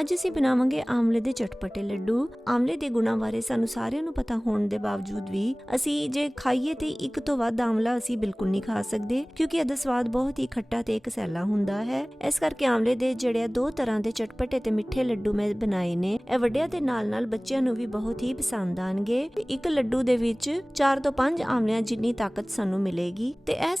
ਅੱਜ ਅਸੀਂ ਬਣਾਵਾਂਗੇ ਆਮਲੇ ਦੇ ਚਟਪਟੇ ਲੱਡੂ। ਆਮਲੇ ਦੇ ਗੁਣਾਂ ਬਾਰੇ ਸਾਨੂੰ ਸਾਰਿਆਂ ਨੂੰ ਪਤਾ ਹੋਣ ਦੇ ਬਾਵਜੂਦ ਵੀ ਅਸੀਂ ਜੇ ਖਾਈਏ ਤੇ ਇੱਕ ਤੋਂ ਵੱਧ ਆਮਲਾ ਅਸੀਂ ਬਿਲਕੁਲ ਨਹੀਂ ਖਾ ਸਕਦੇ, ਕਿਉਂਕਿ ਇਹਦਾ ਸਵਾਦ ਬਹੁਤ ਹੀ ਖੱਟਾ ਤੇ ਕਸੈਲਾ ਹੁੰਦਾ ਹੈ। ਇਸ ਕਰਕੇ ਆਮਲੇ ਦੇ ਜਿਹੜੇ ਦੋ ਤਰ੍ਹਾਂ ਦੇ ਚਟਪਟੇ ਤੇ ਮਿੱਠੇ ਲੱਡੂ ਮੈਂ ਬਣਾਏ ਨੇ। ਇਹ ਵੱਡਿਆਂ ਦੇ ਨਾਲ-ਨਾਲ ਬੱਚਿਆਂ ਨੂੰ ਵੀ ਬਹੁਤ ਹੀ ਪਸੰਦ ਆਣਗੇ। ਇੱਕ ਲੱਡੂ ਦੇ ਵਿੱਚ 4 ਤੋਂ 5 ਆਮਲਿਆਂ ਜਿੰਨੀ ਤਾਕਤ ਸਾਨੂੰ ਮਿਲੇਗੀ ਤੇ ਇਸ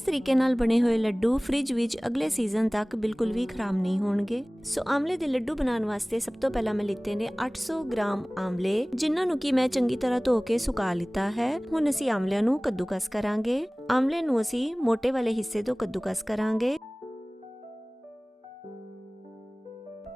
ਤਰੀਕੇ ਨਾਲ ਬਣੇ ਹੋਏ ਲੱਡੂ ਫ੍ਰਿਜ ਵਿੱਚ ਅਗਲੇ ਸੀਜ਼ਨ ਤੱਕ ਬਿਲਕੁਲ ਵੀ ਖਰਾਬ ਨਹੀਂ ਹੋਣਗੇ। ਸੋ ਆਮਲੇ ਦੇ ਲੱਡੂ ਬਣਾਉਣ ਵਾਸਤੇ ਸਭ ਤੋਂ ਪਹਿਲਾਂ ਮੈਂ ਲਿੱਤੇ ਨੇ 800 ਗ੍ਰਾਮ ਆਮਲੇ, ਜਿਨ੍ਹਾਂ ਨੂੰ ਕਿ ਮੈਂ ਚੰਗੀ ਤਰ੍ਹਾਂ ਧੋ ਕੇ ਸੁਕਾ ਲਿੱਤਾ ਹੈ। ਹੁਣ ਅਸੀਂ ਆਮਲਿਆਂ ਨੂੰ ਕੱਦੂਕਸ ਕਰਾਂਗੇ। ਆਮਲੇ ਨੂੰ ਅਸੀਂ ਮੋਟੇ ਵਾਲੇ ਹਿੱਸੇ ਤੋਂ ਕੱਦੂਕਸ ਕਰਾਂਗੇ।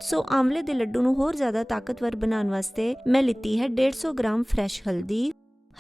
ਸੋ ਆਮਲੇ ਦੇ ਲੱਡੂ ਨੂੰ ਹੋਰ ਜ਼ਿਆਦਾ ਤਾਕਤਵਰ ਬਣਾਉਣ ਵਾਸਤੇ ਮੈਂ ਲਿੱਤੀ ਹੈ 150 ਗ੍ਰਾਮ ਫਰੈਸ਼ ਹਲਦੀ।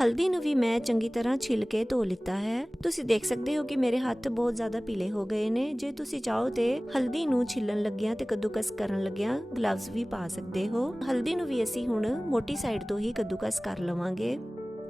ਹਲਦੀ ਨੂੰ ਵੀ ਮੈਂ ਚੰਗੀ ਤਰ੍ਹਾਂ ਛਿੱਲ ਕੇ ਧੋ ਲਿੱਤਾ ਹੈ। ਤੁਸੀਂ ਦੇਖ ਸਕਦੇ ਹੋ ਕਿ ਮੇਰੇ ਹੱਥ ਬਹੁਤ ਜ਼ਿਆਦਾ ਪੀਲੇ ਹੋ ਗਏ ਨੇ। ਜੇ ਤੁਸੀਂ ਚਾਹੋ ਤੇ ਹਲਦੀ ਨੂੰ ਛਿੱਲਣ ਲੱਗਿਆਂ ਤੇ ਕੱਦੂਕਸ ਕਰਨ ਲੱਗਿਆਂ ਗਲਵਜ਼ ਵੀ ਪਾ ਸਕਦੇ ਹੋ। ਹਲਦੀ ਨੂੰ ਵੀ ਅਸੀਂ ਹੁਣ ਮੋਟੀ ਸਾਈਡ ਤੋਂ ਹੀ ਕੱਦੂਕਸ ਕਰ ਲਵਾਂਗੇ।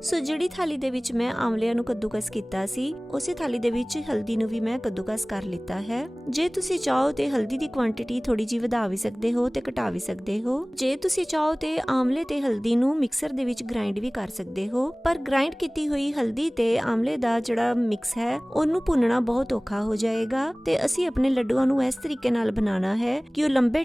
ਸੋ ਜਿਹੜੀ ਥਾਲੀ ਦੇ ਵਿੱਚ ਮੈਂ ਆਮਲਿਆਂ ਨੂੰ ਕੱਦੂਕਸ ਕੀਤਾ ਸੀ, ਉਸੇ ਥਾਲੀ ਦੇ ਵਿੱਚ ਹਲਦੀ ਨੂੰ ਵੀ ਮੈਂ ਕੱਦੂਕਸ ਕਰ ਲਿੱਤਾ ਹੈ। ਜੇ ਤੁਸੀਂ ਚਾਹੋ ਤੇ ਹਲਦੀ ਦੀ ਕੁਆਂਟੀਟੀ ਥੋੜੀ ਜਿਹੀ ਵਧਾ ਵੀ ਸਕਦੇ ਹੋ ਤੇ ਘਟਾ ਵੀ ਸਕਦੇ ਹੋ। ਜੇ ਤੁਸੀਂ ਚਾਹੋ ਤੇ ਆਮਲੇ ਤੇ ਹਲਦੀ ਨੂੰ ਮਿਕਸਰ ਦੇ ਵਿੱਚ ਗ੍ਰਾਈਂਡ ਵੀ ਕਰ ਸਕਦੇ ਹੋ, ਪਰ ਗ੍ਰਾਈਂਡ ਕੀਤੀ ਹੋਈ ਹਲਦੀ ਤੇ ਆਮਲੇ ਦਾ ਜਿਹੜਾ ਮਿਕਸ ਹੈ, ਉਹਨੂੰ ਭੁੰਨਣਾ ਬਹੁਤ ਔਖਾ ਹੋ ਜਾਏਗਾ ਤੇ ਅਸੀਂ ਆਪਣੇ ਲੱਡੂਆਂ ਨੂੰ ਇਸ ਤਰੀਕੇ ਨਾਲ ਬਣਾਉਣਾ ਹੈ ਕਿ ਉਹ ਲੰਬੇ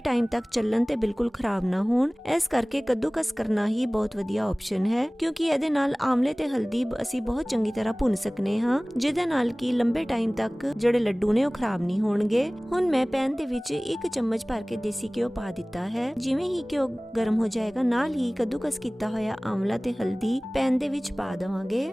ਟਾਈਮ ਤੱਕ ਚੱਲਣ ਤੇ ਬਿਲਕੁਲ ਖਰਾਬ ਨਾ ਹੋਣ। ਇਸ ਕਰਕੇ ਕੱਦੂਕਸ ਕਰਨਾ ਹੀ ਬਹੁਤ ਵਧੀਆ ਆਪਸ਼ਨ ਹੈ, ਕਿਉਂਕਿ ਇਹਦੇ ਨਾਲ ਆਮਲੇ ਤੇ ਹਲਦੀ ਅਸੀਂ ਬਹੁਤ ਚੰਗੀ ਤਰ੍ਹਾਂ ਭੁੰਨ ਸਕਨੇ ਹਾਂ। ਜਿਹਦੇ ਨਾਲ ਕਿ ਲੰਬੇ ਟਾਈਮ ਤੱਕ ਜਿਹੜੇ ਲੱਡੂ ਨੇ ਉਹ ਖਰਾਬ ਨਹੀਂ ਹੋਣਗੇ। ਹੁਣ ਮੈਂ ਪੈਨ ਦੇ ਵਿੱਚ ਇੱਕ ਚਮਚ ਭਰ ਕੇ ਦੇਸੀ ਘਿਓ ਪਾ ਦਿੱਤਾ ਹੈ। ਜਿਵੇਂ ਹੀ ਘਿਓ ਗਰਮ ਹੋ ਜਾਏਗਾ, ਨਾਲ ਹੀ ਕੱਦੂਕਸ ਕੀਤਾ ਹੋਇਆ ਆਮਲਾ ਤੇ ਹਲਦੀ ਪੈਨ ਦੇ ਵਿੱਚ ਪਾ ਦੇਵਾਂਗੇ।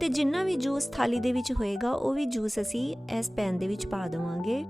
ਤੇ ਜਿੰਨਾ ਵੀ ਜੂਸ ਥਾਲੀ ਦੇ ਵਿੱਚ ਹੋਏਗਾ, ਉਹ ਵੀ ਜੂਸ ਅਸੀਂ ਇਸ ਪੈਨ ਦੇ ਵਿੱਚ ਪਾ ਦੇਵਾਂਗੇ।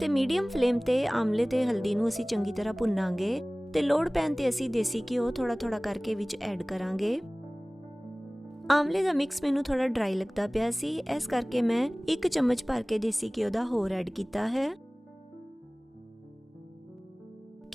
ਤੇ ਮੀਡੀਅਮ ਫਲੇਮ ਤੇ ਆਮਲੇ ਤੇ ਹਲਦੀ ਨੂੰ ਅਸੀਂ ਚੰਗੀ ਤਰ੍ਹਾਂ ਭੁੰਨਾਂਗੇ। ਤੇ ਲੋੜ ਪੈਨ ਤੇ ਅਸੀਂ ਦੇਸੀ ਘਿਓ ਥੋੜਾ ਥੋੜਾ ਕਰਕੇ ਵਿੱਚ ਐਡ ਕਰਾਂਗੇ। ਆਮਲੇ ਦਾ ਮਿਕਸ ਮੈਨੂੰ ਥੋੜਾ ਡਰਾਈ ਲੱਗਦਾ ਪਿਆ ਸੀ, ਇਸ ਕਰਕੇ ਮੈਂ ਇੱਕ ਚਮਚ ਭਰ ਕੇ ਦੇਸੀ ਘਿਓ ਦਾ ਹੋਰ ਐਡ ਕੀਤਾ ਹੈ।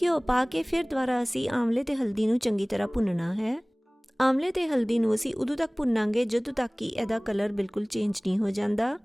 ਘਿਓ ਪਾ ਕੇ ਫਿਰ ਦੁਬਾਰਾ ਅਸੀਂ ਆਮਲੇ ਤੇ ਹਲਦੀ ਨੂੰ ਚੰਗੀ ਤਰ੍ਹਾਂ ਭੁੰਨਣਾ ਹੈ। ਆਮਲੇ ਤੇ ਹਲਦੀ ਨੂੰ ਅਸੀਂ ਉਦੋਂ ਤੱਕ ਭੁੰਨਾਂਗੇ ਜਦੋਂ ਤੱਕ ਕਿ ਇਹਦਾ ਕਲਰ ਬਿਲਕੁਲ ਚੇਂਜ ਨਹੀਂ ਹੋ ਜਾਂਦਾ।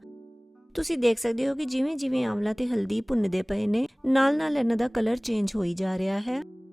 ਤੁਸੀਂ ਦੇਖ ਸਕਦੇ ਹੋ ਕਿ ਜਿਵੇਂ ਜਿਵੇਂ ਆਮਲਾ ਤੇ ਹਲਦੀ ਭੁੰਨਦੇ ਪਏ ਨੇ, ਨਾਲ-ਨਾਲ ਇਹਨਾਂ ਦਾ ਕਲਰ ਚੇਂਜ ਹੋਈ ਜਾ ਰਿਹਾ ਹੈ।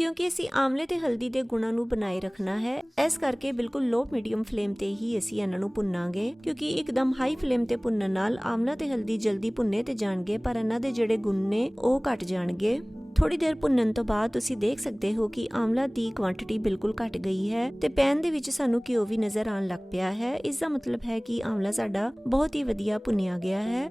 ਕਿਉਂਕਿ ਅਸੀਂ ਆਮਲੇ ਤੇ ਹਲਦੀ ਦੇ ਗੁਣਾਂ ਨੂੰ ਬਣਾਏ ਰੱਖਣਾ ਹੈ, ਇਸ ਕਰਕੇ ਬਿਲਕੁਲ ਲੋ ਮੀਡੀਅਮ ਫਲੇਮ ਤੇ ਹੀ ਅਸੀਂ ਇਹਨਾਂ ਨੂੰ ਭੁੰਨਾਂਗੇ, ਕਿਉਂਕਿ ਇੱਕਦਮ ਹਾਈ ਫਲੇਮ ਤੇ ਭੁੰਨਣ ਨਾਲ ਆਮਲਾ ਤੇ ਹਲਦੀ ਜਲਦੀ ਭੁੰਨੇ ਤੇ ਜਾਣਗੇ, ਪਰ ਇਹਨਾਂ ਦੇ ਜਿਹੜੇ ਗੁਣ ਨੇ ਉਹ ਘਟ ਜਾਣਗੇ। ਥੋੜੀ ਦੇਰ ਭੁੰਨਣ ਤੋਂ ਬਾਅਦ ਤੁਸੀਂ ਦੇਖ ਸਕਦੇ ਹੋ ਕਿ ਆਮਲਾ ਦੀ ਕੁਆਂਟੀਟੀ ਬਿਲਕੁਲ ਘਟ ਗਈ ਹੈ ਤੇ ਪੈਨ ਦੇ ਵਿੱਚ ਸਾਨੂੰ ਘਿਓ ਵੀ ਨਜ਼ਰ ਆਉਣ ਲੱਗ ਪਿਆ ਹੈ। ਇਸ ਦਾ ਮਤਲਬ ਹੈ ਕਿ ਆਮਲਾ ਸਾਡਾ ਬਹੁਤ ਹੀ ਵਧੀਆ ਭੁੰਨਿਆ ਗਿਆ ਹੈ।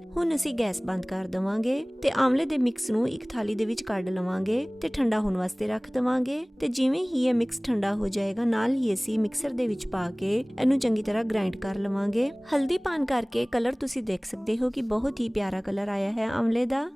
ਹੁਣ ਅਸੀਂ ਗੈਸ ਬੰਦ ਕਰ ਦਵਾਂਗੇ ਤੇ ਆਮਲੇ ਦੇ ਮਿਕਸ ਨੂੰ ਇੱਕ ਥਾਲੀ ਦੇ ਵਿੱਚ ਕੱਢ ਲਵਾਂਗੇ ਤੇ ਠੰਡਾ ਹੋਣ ਵਾਸਤੇ ਰੱਖ ਦਵਾਂਗੇ ਤੇ ਜਿਵੇਂ ਹੀ ਇਹ ਮਿਕਸ ਠੰਡਾ ਹੋ ਜਾਏਗਾ, ਨਾਲ ਹੀ ਅਸੀਂ ਮਿਕਸਰ ਦੇ ਵਿੱਚ ਪਾ ਕੇ ਇਹਨੂੰ ਚੰਗੀ ਤਰ੍ਹਾਂ ਗ੍ਰਾਈਂਡ ਕਰ ਲਵਾਂਗੇ। ਹਲਦੀ ਪਾਣ ਕਰਕੇ ਕਲਰ ਤੁਸੀਂ ਦੇਖ ਸਕਦੇ ਹੋ ਕਿ ਬਹੁਤ ਹੀ ਪਿਆਰਾ ਕਲਰ ਆਇਆ ਹੈ ਆਮਲੇ ਦਾ।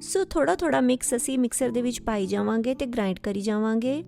ਸੋ ਥੋੜਾ ਥੋੜਾ ਮਿਕਸ ਅਸੀਂ ਮਿਕਸਰ ਦੇ ਵਿੱਚ ਪਾਈ ਜਾਵਾਂਗੇ ਤੇ ਗ੍ਰਾਈਂਡ ਕਰੀ ਜਾਵਾਂਗੇ।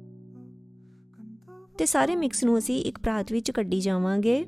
ਤੇ ਸਾਰੇ ਮਿਕਸ ਨੂੰ ਅਸੀਂ ਇੱਕ ਪਰਾਤ ਵਿੱਚ ਕੱਢੀ ਜਾਵਾਂਗੇ।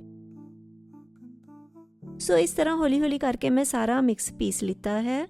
ਸੋ ਇਸ ਤਰ੍ਹਾਂ ਹੌਲੀ-ਹੌਲੀ ਕਰਕੇ ਮੈਂ ਸਾਰਾ ਮਿਕਸ ਪੀਸ ਲਿੱਤਾ ਹੈ।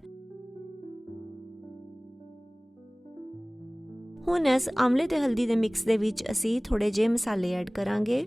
ਹੁਣ ਇਸ ਆਮਲੇ ਤੇ ਹਲਦੀ ਦੇ ਮਿਕਸ ਦੇ ਵਿੱਚ ਅਸੀਂ ਥੋੜੇ ਜਿਹੇ ਮਸਾਲੇ ਐਡ ਕਰਾਂਗੇ।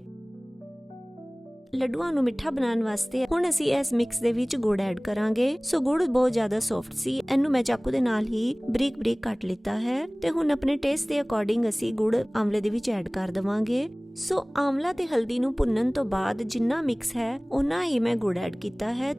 ਲੱਡੂਆਂ ਨੂੰ ਮਿੱਠਾ ਬਣਾਉਣ ਵਾਸਤੇ ਹੁਣ ਅਸੀਂ ਇਸ ਮਿਕਸ ਦੇ ਵਿੱਚ ਗੁੜ ਐਡ ਕਰਾਂਗੇ। ਸੋ ਗੁੜ ਬਹੁਤ ਜ਼ਿਆਦਾ ਸੌਫਟ ਸੀ। ਇਹਨੂੰ ਮੈਂ ਚਾਕੂ ਦੇ ਨਾਲ ਹੀ ਬਰੀਕ ਬਰੀਕ ਕੱਟ ਲਿੱਤਾ ਹੈ ਤੇ ਹੁਣ ਆਪਣੇ ਟੇਸਟ ਦੇ ਅਕੋਰਡਿੰਗ ਅਸੀਂ ਗੁੜ ਆਮਲੇ ਦੇ ਵਿੱਚ ਐਡ ਕਰ ਦਵਾਂਗੇ। ਸੋ ਆਮਲਾ ਤੇ ਹਲਦੀ ਨੂੰ ਭੁੰਨਣ ਤੋਂ ਬਾਅਦ ਜਿੰਨਾ ਮਿਕਸ ਹੈ ਉਨਾ ਹੀ ਮੈਂ ਗੁੜ ਐਡ ਕੀਤਾ ਹੈ।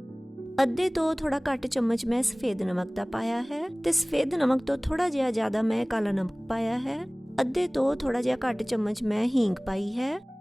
ਅੱਧੇ ਤੋਂ ਥੋੜਾ ਘੱਟ ਚਮਚ ਮੈਂ ਸਫੇਦ ਨਮਕ ਦਾ ਪਾਇਆ ਹੈ ਤੇ ਸਫੇਦ ਨਮਕ ਤੋਂ ਥੋੜਾ ਜਿਹਾ ਜ਼ਿਆਦਾ ਮੈਂ ਕਾਲਾ ਨਮਕ ਪਾਇਆ ਹੈ। ਅੱਧੇ ਤੋਂ ਥੋੜਾ ਜਿਹਾ ਘੱਟ ਚਮਚ ਮੈਂ ਹੀਂਗ ਪਾਈ ਹੈ।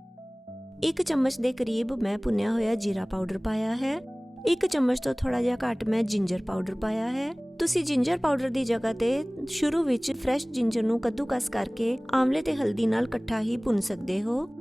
ਇੱਕ ਚਮਚ ਦੇ ਕਰੀਬ ਮੈਂ ਭੁੰਨਿਆ ਹੋਇਆ ਜੀਰਾ ਪਾਊਡਰ ਪਾਇਆ ਹੈ। ਇੱਕ ਚਮਚ ਤੋਂ ਥੋੜਾ ਜਿਹਾ ਘੱਟ ਮੈਂ ਜਿੰਜਰ ਪਾਊਡਰ ਪਾਇਆ ਹੈ। ਤੁਸੀਂ ਜਿੰਜਰ ਪਾਊਡਰ ਦੀ ਜਗ੍ਹਾ ਤੇ ਸ਼ੁਰੂ ਵਿੱਚ ਫਰੈਸ਼ ਜਿੰਜਰ ਨੂੰ ਕੱਦੂਕਸ ਕਰਕੇ ਆਮਲੇ ਤੇ ਹਲਦੀ ਨਾਲ ਇਕੱਠਾ ਹੀ ਭੁੰਨ ਸਕਦੇ ਹੋ।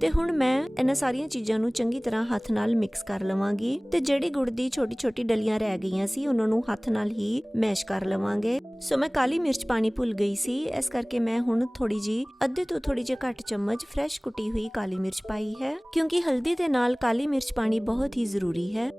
ਤੇ ਹੁਣ ਮੈਂ ਇਹਨਾਂ ਸਾਰੀਆਂ ਚੀਜ਼ਾਂ ਨੂੰ ਚੰਗੀ ਤਰ੍ਹਾਂ ਹੱਥ ਨਾਲ ਮਿਕਸ ਕਰ ਲਵਾਂਗੀ ਤੇ ਜਿਹੜੀ ਗੁੜ ਦੀ ਛੋਟੀ-ਛੋਟੀ ਡਲੀਆਂ ਰਹਿ ਗਈਆਂ ਸੀ, ਉਹਨਾਂ ਨੂੰ ਹੱਥ ਨਾਲ ਹੀ ਮੈਸ਼ ਕਰ ਲਵਾਂਗੇ। ਸੋ ਮੈਂ ਕਾਲੀ ਮਿਰਚ ਪਾਣੀ ਭੁੱਲ ਗਈ ਸੀ, ਇਸ ਕਰਕੇ ਮੈਂ ਹੁਣ ਥੋੜੀ ਜੀ ਅੱਧੇ ਤੋਂ ਥੋੜੀ ਜਿਹੀ ਘੱਟ ਚਮਚ ਫਰੈਸ਼ ਕੁੱਟੀ ਹੋਈ ਕਾਲੀ ਮਿਰਚ ਪਾਈ ਹੈ, ਕਿਉਂਕਿ ਹਲਦੀ ਦੇ ਨਾਲ ਕਾਲੀ ਮਿਰਚ ਪਾਣੀ ਬਹੁਤ ਹੀ ਜ਼ਰੂਰੀ ਹੈ।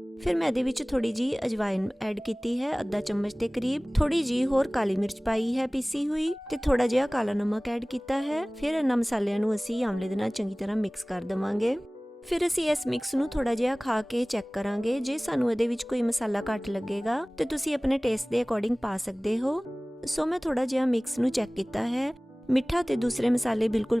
ਫਿਰ ਮੈਂ ਇਹਦੇ ਵਿੱਚ ਥੋੜੀ ਜੀ ਅਜਵਾਇਨ ਐਡ ਕੀਤੀ ਹੈ, ਅੱਧਾ ਚਮਚ ਦੇ ਕਰੀਬ। ਥੋੜੀ ਜੀ ਹੋਰ ਕਾਲੀ ਮਿਰਚ ਪਾਈ ਹੈ, ਪੀਸੀ ਹੋਈ ਤੇ ਥੋੜਾ ਜਿਹਾ ਕਾਲਾ ਨਮਕ ਐਡ ਕੀਤਾ ਹੈ। ਫਿਰ ਇਹਨਾਂ ਮਸਾਲਿਆਂ ਨੂੰ ਅਸੀਂ ਆਮਲੇ ਦੇ ਨਾਲ ਚੰਗੀ ਤਰ੍ਹਾਂ ਮਿਕਸ ਕਰ ਦਵਾਂਗੇ। ਫਿਰ ਅਸੀਂ ਇਸ ਮਿਕਸ ਨੂੰ ਥੋੜਾ ਜਿਹਾ ਖਾ ਕੇ ਚੈੱਕ ਕਰਾਂਗੇ। ਜੇ ਸਾਨੂੰ ਇਹਦੇ ਵਿੱਚ ਕੋਈ ਮਸਾਲਾ ਘੱਟ ਲੱਗੇਗਾ, ਤੇ ਤੁਸੀਂ ਆਪਣੇ ਟੇਸਟ ਦੇ ਅਕੋਰਡਿੰਗ ਪਾ ਸਕਦੇ ਹੋ। ਸੋ ਮੈਂ ਥੋੜਾ ਜਿਹਾ ਮਿਕਸ ਨੂੰ ਚੈੱਕ ਕੀਤਾ ਹੈ। ਮਿੱਠਾ ਤੇ ਦੂਸਰੇ ਮਸਾਲੇ ਬਿਲਕੁਲ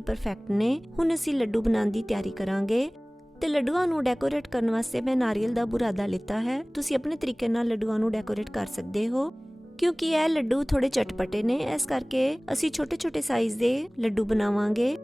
ਪਰਫੈਕਟ ਨੇ। ਹੁਣ ਅਸੀਂ ਲੱਡੂ ਬਣਾਉਣ ਦੀ ਤਿਆਰੀ ਕਰਾਂਗੇ। ਤੇ ਲੱਡੂਆਂ ਨੂੰ ਡੈਕੋਰੇਟ ਕਰਨ ਵਾਸਤੇ ਮੈਂ ਨਾਰੀਅਲ ਦਾ ਬੁਰਾਦਾ ਲਿੱਤਾ ਹੈ। ਤੁਸੀਂ ਆਪਣੇ ਤਰੀਕੇ ਨਾਲ ਲੱਡੂਆਂ ਨੂੰ ਡੈਕੋਰੇਟ ਕਰ ਸਕਦੇ ਹੋ। ਕਿਉਂਕਿ ਇਹ ਲੱਡੂ ਥੋੜੇ ਚਟਪਟੇ ਨੇ, ਇਸ ਕਰਕੇ ਅਸੀਂ ਛੋਟੇ-ਛੋਟੇ ਸਾਈਜ਼ ਦੇ ਲੱਡੂ ਬਣਾਵਾਂਗੇ।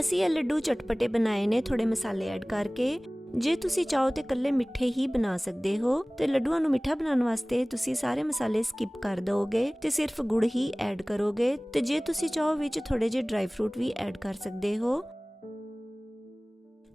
ਅਸੀਂ ਇਹ ਲੱਡੂ ਚਟਪਟੇ ਬਣਾਏ ਨੇ ਥੋੜੇ ਮਸਾਲੇ ਐਡ ਕਰਕੇ। ਜੇ ਤੁਸੀਂ ਚਾਹੋ ਤੇ ਇਕੱਲੇ ਮਿੱਠੇ ਹੀ ਬਣਾ ਸਕਦੇ ਹੋ, ਤੇ ਲੱਡੂਆਂ ਨੂੰ ਮਿੱਠਾ ਬਣਾਉਣ ਵਾਸਤੇ ਤੁਸੀਂ ਸਾਰੇ ਮਸਾਲੇ ਸਕਿਪ ਕਰ ਦਿਓਗੇ ਤੇ ਸਿਰਫ ਗੁੜ ਹੀ ਐਡ ਕਰੋਗੇ। ਤੇ ਜੇ ਤੁਸੀਂ ਚਾਹੋ ਵਿੱਚ ਥੋੜੇ ਜਿਹੇ ਡਰਾਈ ਫਰੂਟ ਵੀ ਐਡ ਕਰ ਸਕਦੇ ਹੋ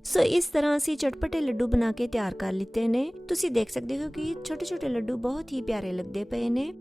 ਸੋ ਇਸ ਤਰ੍ਹਾਂ ਅਸੀਂ ਚਟਪਟੇ ਲੱਡੂ ਬਣਾ ਕੇ ਤਿਆਰ ਕਰ ਲਿੱਤੇ ਨੇ। ਤੁਸੀਂ ਦੇਖ ਸਕਦੇ ਹੋ ਕਿ ਛੋਟੇ-ਛੋਟੇ ਲੱਡੂ ਬਹੁਤ ਹੀ ਪਿਆਰੇ ਲੱਗਦੇ ਪਏ ਨੇ।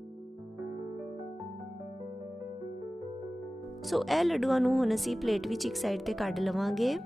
ਸੋ ਇਹ ਲੱਡੂਆਂ ਨੂੰ ਹੁਣ ਅਸੀਂ ਪਲੇਟ ਵਿੱਚ ਇੱਕ ਸਾਈਡ ਤੇ ਕੱਢ ਲਵਾਂਗੇ।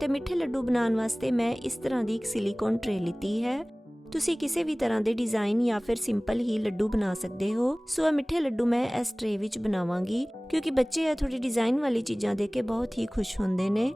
ਤੇ ਮਿੱਠੇ ਲੱਡੂ ਬਣਾਉਣ ਵਾਸਤੇ ਮੈਂ ਇਸ ਤਰ੍ਹਾਂ ਦੀ ਇੱਕ ਸਿਲੀਕੋਨ ਟਰੇ ਲਿੱਤੀ ਹੈ। ਤੁਸੀਂ ਕਿਸੇ ਵੀ ਤਰ੍ਹਾਂ ਦੇ ਡਿਜ਼ਾਈਨ ਜਾਂ ਫਿਰ ਸਿੰਪਲ ਹੀ ਲੱਡੂ ਬਣਾ ਸਕਦੇ ਹੋ। ਸੋ ਇਹ ਮਿੱਠੇ ਲੱਡੂ ਮੈਂ ਇਸ ਟਰੇ ਵਿੱਚ ਬਣਾਵਾਂਗੀ, ਕਿਉਂਕਿ ਬੱਚੇ ਇਹ ਥੋੜੀ ਡਿਜ਼ਾਈਨ ਵਾਲੀ ਚੀਜ਼ਾਂ ਦੇਖ ਕੇ ਬਹੁਤ ਹੀ ਖੁਸ਼ ਹੁੰਦੇ ਨੇ।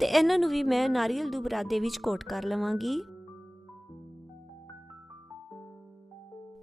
ਤੇ ਇਹਨਾਂ ਨੂੰ ਵੀ ਮੈਂ ਨਾਰੀਅਲ ਦੁਬਰਾਦੇ ਵਿੱਚ ਕੋਟ ਕਰ ਲਵਾਂਗੀ।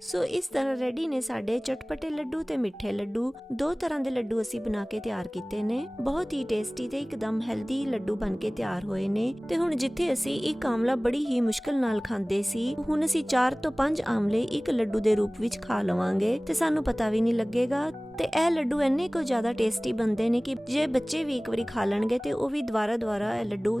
ਸੋ ਇਸ ਤਰ੍ਹਾਂ ਰੈਡੀ ਨੇ ਸਾਡੇ ਚਟਪਟੇ ਲੱਡੂ ਤੇ ਮਿੱਠੇ ਲੱਡੂ, ਦੋ ਤਰ੍ਹਾਂ ਦੇ ਲੱਡੂ ਅਸੀਂ ਬਣਾ ਕੇ ਤਿਆਰ ਕੀਤੇ ਨੇ। ਬਹੁਤ ਹੀ ਟੇਸਟੀ ਤੇ ਇੱਕਦਮ ਹੈਲਦੀ ਲੱਡੂ ਬਣ ਕੇ ਤਿਆਰ ਹੋਏ ਨੇ। ਤੇ ਹੁਣ ਜਿੱਥੇ ਅਸੀਂ ਇੱਕ ਆਮਲਾ ਬੜੀ ਹੀ ਮੁਸ਼ਕਲ ਨਾਲ ਖਾਂਦੇ ਸੀ, ਹੁਣ ਅਸੀਂ 4 ਤੋਂ 5 ਆਮਲੇ ਇੱਕ ਲੱਡੂ ਦੇ ਰੂਪ ਵਿੱਚ ਖਾ ਲਵਾਂਗੇ। ਤੇ ਸਾਨੂੰ ਪਤਾ ਵੀ ਨਹੀਂ ਲੱਗੇਗਾ ਤੇ ਇਹ ਲੱਡੂ ਇੰਨੇ ਕੋ ਜ਼ਿਆਦਾ ਟੇਸਟੀ ਬਣਦੇ ਨੇ ਕਿ ਜੇ ਬੱਚੇ ਵੀ ਇੱਕ ਵਾਰੀ ਖਾ ਲੈਣਗੇ ਤੇ ਉਹ ਵੀ ਦੁਬਾਰਾ ਦੁਬਾਰਾ ਇਹ ਲੱਡੂ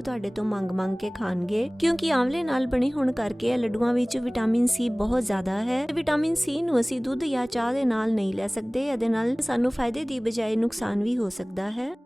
ਤੁਹਾਡੇ ਤੋਂ ਮੰਗ-ਮੰਗ ਕੇ ਖਾਣਗੇ। ਕਿਉਂਕਿ ਆਂਵਲੇ ਨਾਲ ਬਣੇ ਹੋਣ ਕਰਕੇ ਇਹ ਲੱਡੂਆਂ ਵਿੱਚ ਵਿਟਾਮਿਨ ਸੀ ਬਹੁਤ ਜ਼ਿਆਦਾ ਹੈ। ਤੇ ਵਿਟਾਮਿਨ ਸੀ ਨੂੰ ਅਸੀਂ ਦੁੱਧ ਜਾਂ ਚਾਹ ਦੇ ਨਾਲ ਨਹੀਂ ਲੈ ਸਕਦੇ। ਇਹਦੇ ਨਾਲ ਸਾਨੂੰ ਫਾਇਦੇ ਦੀ ਬਜਾਏ ਨੁਕਸਾਨ ਵੀ ਹੋ ਸਕਦਾ ਹੈ।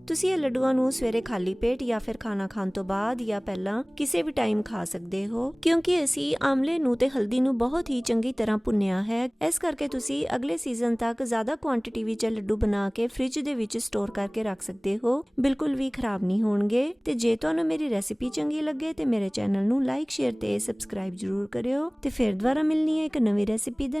ਤੁਸੀਂ ਇਹ ਲੱਡੂਆਂ ਨੂੰ ਸਵੇਰੇ ਖਾਲੀ ਪੇਟ ਜਾਂ ਫਿਰ ਖਾਣਾ ਖਾਣ ਤੋਂ ਬਾਅਦ ਜਾਂ ਪਹਿਲਾਂ ਕਿਸੇ ਵੀ ਟਾਈਮ ਖਾ ਸਕਦੇ ਹੋ, ਕਿਉਂਕਿ ਅਸੀਂ ਆਮਲੇ ਨੂੰ ਤੇ ਹਲਦੀ ਨੂੰ ਬਹੁਤ ਹੀ ਚੰਗੀ ਤਰ੍ਹਾਂ ਭੁੰਨਿਆ ਹੈ। ਇਸ ਕਰਕੇ ਤੁਸੀਂ ਅਗਲੇ ਸੀਜ਼ਨ ਤੱਕ ਜ਼ਿਆਦਾ ਕੁਆਂਟੀਟੀ ਵਿੱਚ ਲੱਡੂ ਬਣਾ ਕੇ ਫ੍ਰਿਜ ਦੇ ਵਿੱਚ ਸਟੋਰ ਕਰਕੇ ਰੱਖ ਸਕਦੇ ਹੋ। ਬਿਲਕੁਲ ਵੀ ਖਰਾਬ ਨਹੀਂ ਹੋਣਗੇ। ਤੇ ਜੇ ਤੁਹਾਨੂੰ ਮੇਰੀ ਰੈਸਿਪੀ ਚੰਗੀ ਲੱਗੇ ਤੇ ਮੇਰੇ ਚੈਨਲ ਨੂੰ ਲਾਈਕ ਸ਼ੇਅਰ ਤੇ ਸਬਸਕ੍ਰਾਈਬ ਜ਼ਰੂਰ ਕਰਿਓ। ਤੇ ਫਿਰ ਦੁਬਾਰਾ ਮਿਲਣੀ ਹੈ ਇੱਕ ਨਵੀਂ ਰੈਸਿਪੀ ਦੇ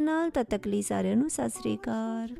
ਨਾਲ। ਤਦ ਤੱਕ ਲਈ ਸਾਰਿਆਂ ਨੂੰ ਸਤਿ ਸ੍ਰੀ ਅਕਾਲ।